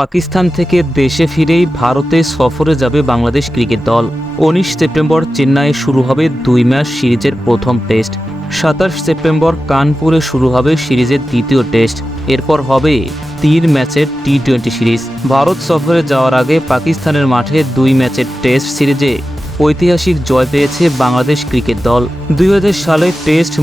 পাকিস্তান থেকে দেশে ফিরেই ভারতে সফরে যাবে বাংলাদেশ ক্রিকেট দল। উনিশ সেপ্টেম্বর চেন্নাইয়ে শুরু হবে দুই ম্যাচ সিরিজের প্রথম টেস্ট। সাতাশ সেপ্টেম্বর কানপুরে শুরু হবে সিরিজের দ্বিতীয় টেস্ট। এরপর হবে তিন ম্যাচের টি টোয়েন্টি সিরিজ। ভারত সফরে যাওয়ার আগে পাকিস্তানের মাঠে দুই ম্যাচের টেস্ট সিরিজে ঐতিহাসিক জয় পেয়েছে বাংলাদেশ ক্রিকেট দল। দুই হাজার সালে টেস্ট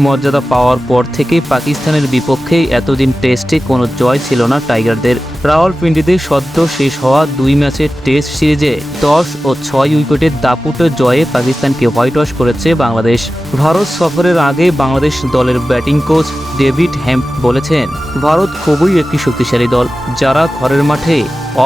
মর্যাদা পাওয়ার পর থেকে পাকিস্তানের বিপক্ষে এতদিন টেস্টে কোনো জয় ছিল না টাইগারদের। রাওয়ালপিন্ডিতে সদ্য শেষ হওয়া দুই ম্যাচের টেস্ট সিরিজে দশ ও ছয় উইকেটের দাপুটে জয়ে পাকিস্তানকে হোয়াইট ওয়াশ করেছে বাংলাদেশ। ভারত সফরের আগে বাংলাদেশ দলের ব্যাটিং কোচ ডেভিড হ্যাম্প বলেছেন, ভারত খুবই একটি শক্তিশালী দল, যারা ঘরের মাঠে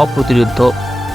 অপ্রতিরোধ্য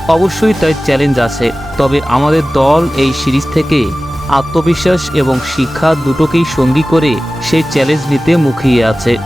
অবশ্যই তাই চ্যালেঞ্জ আছে। তবে আমাদের দল এই সিরিজ থেকে আত্মবিশ্বাস এবং শিক্ষা দুটোকেই সঙ্গী করে সেই চ্যালেঞ্জ নিতে মুখিয়ে আছে।